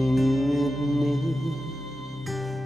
ชีวิตนี้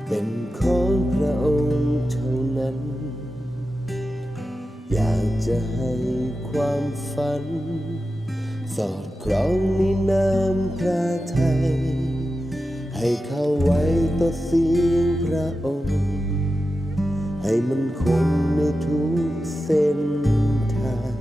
เป็นของพระองค์เท่านั้น อยากจะให้ความฝัน สอดคล้องในนามพระไทย ให้เข้าไว้ต่อเสียงพระองค์ ให้มันคนในทุกเส้นทาง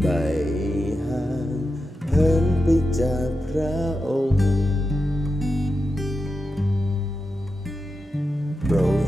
ไม่ห่างเหินไปจากพระองค์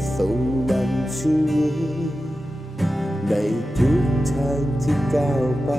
โปรดทรงนำชีวิตในทุกทางที่ก้าวไป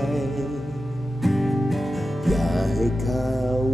อย่าให้ข้า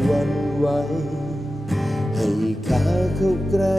หวันไหวให้ข้าเข้าใกล้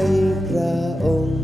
พระองค์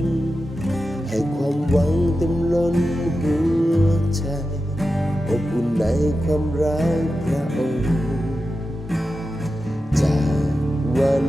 ให้ความหวังเต็มล้นหัวใจอบอุ่นในความรักพระองค์ จากวัน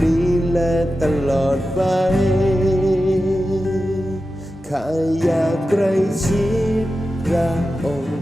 นี้และตลอดไป ข้าอยากใกล้ชิดพระองค์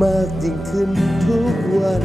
มากยิ่งขึ้นทุกวัน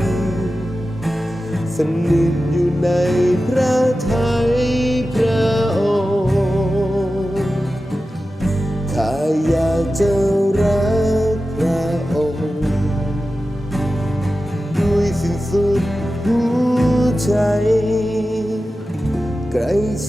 สนิทอยู่ในพระทัยพระองค์ข้าอยากจอ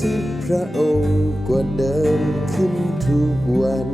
ใกล้ชิดพระองค์กว่าเดิมขึ้นทุกวัน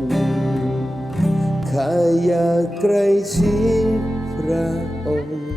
ข้าอยากใกล้ชิดพระองค์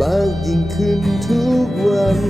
มากยิ่งขึ้นทุกวัน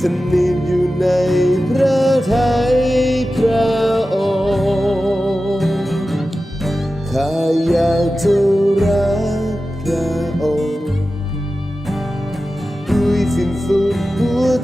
สนิทอยู่ในพระทัยพระ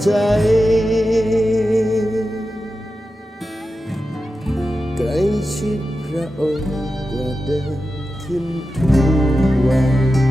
ใจ ใกล้ชิดพระองค์กว่าเดิมขึ้นทุกวัน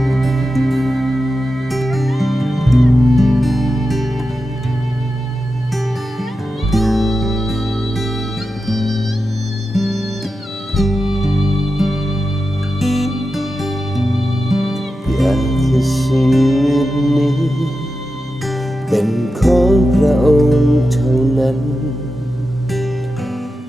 เท่านั้น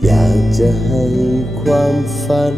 อยากจะให้ความฝัน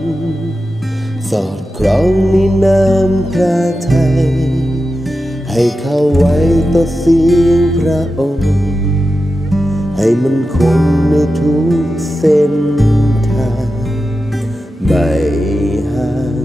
สอดคล้องในน้ำพระทัยให้เข้าไว้ต่อเสียงพระองค์ ให้มันคงในทุกเส้นทางไม่ห่าง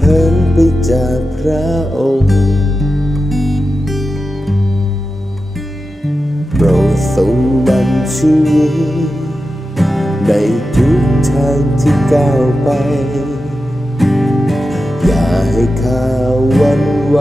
เหินไปจากพระองค์ ดทรงนำชีวิตในทุกทางที่ก้าวไป อย่าให้ข้าหวันไหว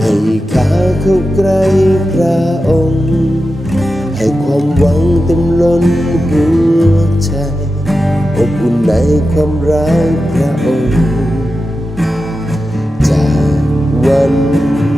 ให้ข้าเข้าใกล้พระองค์ ให้ความหวังเต็มล้นหัวใจอบอุ่นในความรักพระองค์ จากวัน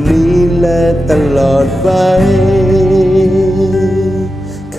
นี้และตลอดไป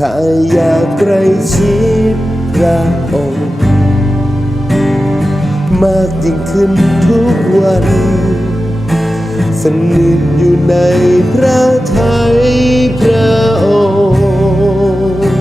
ข้าอยากใกล้ชิดพระองค์ มากยิ่งขึ้นทุกวันสนิทอยู่ในพระทัยพระองค์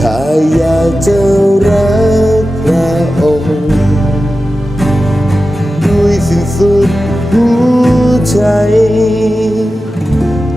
ข้าอยากจะรักพระองค์ ด้วยสิ้นสุดหัวใจ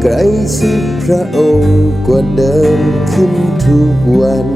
ใกล้ชิด พระองค์กว่าเดิมขึ้นทุกวัน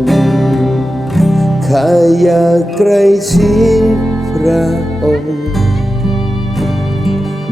ข้าอยากใกล้ชิดพระองค์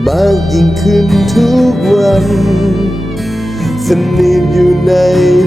มากยิ่งขึ้นทุกวันสนิทอยู่ใน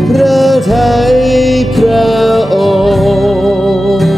พระทัยพระองค์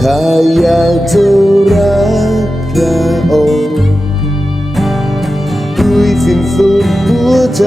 ข้าอยากจะรักพระองค์ด้วยสิ้นสุด ใจ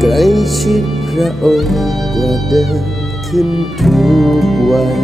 ใกล้ชิดพระองค์กว่าเดิมขึ้นทุกวัน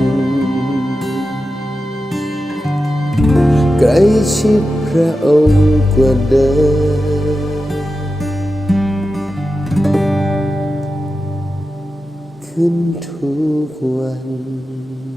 ใกล้ชิดพระองค์กว่าเดิมขึ้นทุกวัน